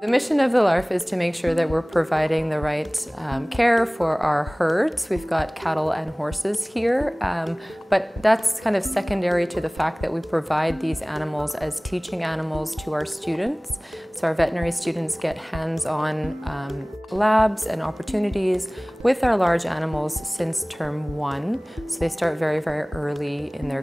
The mission of the LARF is to make sure that we're providing the right um, care for our herds. We've got cattle and horses here, um, but that's kind of secondary to the fact that we provide these animals as teaching animals to our students. So our veterinary students get hands-on um, labs and opportunities with our large animals since term one. So they start very, very early in their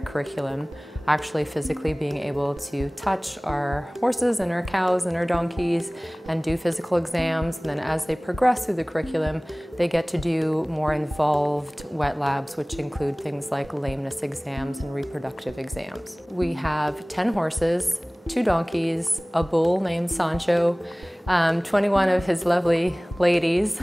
curriculum actually physically being able to touch our horses and our cows and our donkeys and do physical exams. And then as they progress through the curriculum, they get to do more involved wet labs, which include things like lameness exams and reproductive exams. We have 10 horses, two donkeys, a bull named Sancho, um, 21 of his lovely ladies,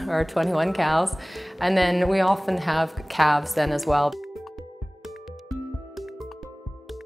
or 21 cows, and then we often have calves then as well.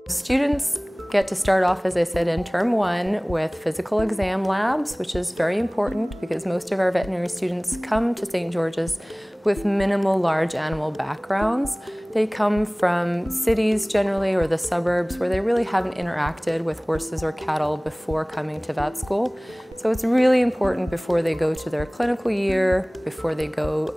Students get to start off, as I said, in term one with physical exam labs, which is very important because most of our veterinary students come to St. George's with minimal large animal backgrounds. They come from cities generally or the suburbs where they really haven't interacted with horses or cattle before coming to vet school. So it's really important before they go to their clinical year, before they go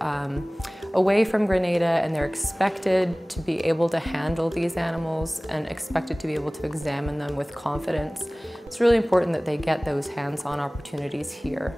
um, away from Grenada and they're expected to be able to handle these animals and expected to be able to examine them with confidence. It's really important that they get those hands-on opportunities here.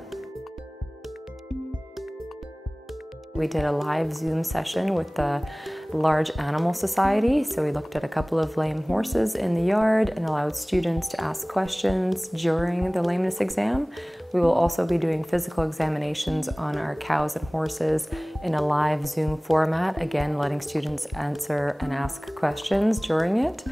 We did a live Zoom session with the Large Animal Society. So we looked at a couple of lame horses in the yard and allowed students to ask questions during the lameness exam. We will also be doing physical examinations on our cows and horses in a live Zoom format, again letting students answer and ask questions during it.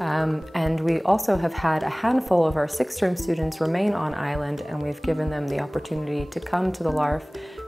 Um, and we also have had a handful of our sixth term students remain on island and we've given them the opportunity to come to the LARF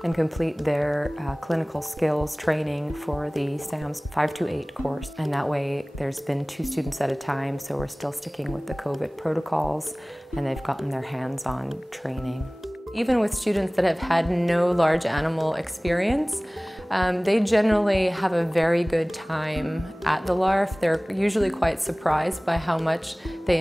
and complete their uh, clinical skills training for the SAMS 528 course. And that way there's been two students at a time, so we're still sticking with the COVID protocols and they've gotten their hands-on training. Even with students that have had no large animal experience, um, they generally have a very good time at the LARF. They're usually quite surprised by how much they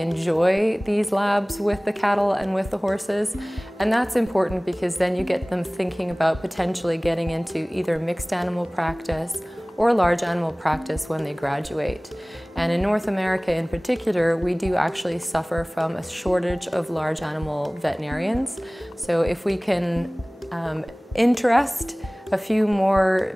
enjoy these labs with the cattle and with the horses. And that's important because then you get them thinking about potentially getting into either mixed animal practice or large animal practice when they graduate. And in North America in particular, we do actually suffer from a shortage of large animal veterinarians. So if we can um, interest a few more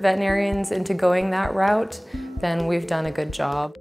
veterinarians into going that route, then we've done a good job.